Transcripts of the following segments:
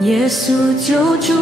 耶稣救主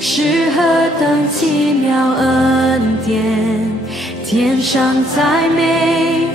是何等奇妙恩典天上再美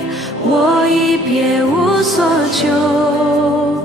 我已别无所求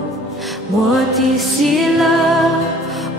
我的喜乐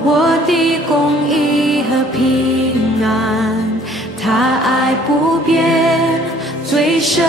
我的公益和平安他爱不变最深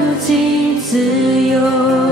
如今自由。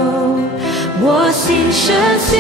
我心深信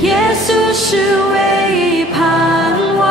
耶稣是唯一盼望，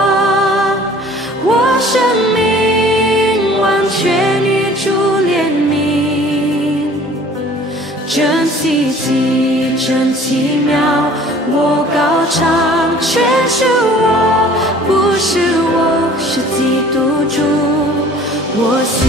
我生命完全与主怜悯，真奇迹，真奇妙，我高唱全是我，不是我，是基督主，我心。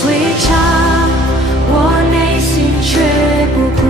会唱我内心却不孤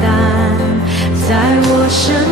单在我身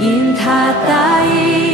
因他答应。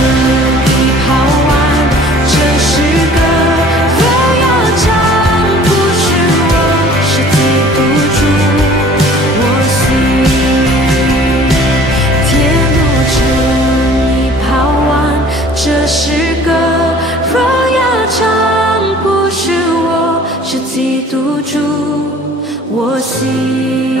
我心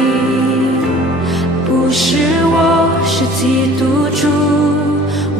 不是我，是基督主。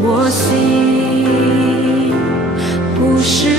我心不是。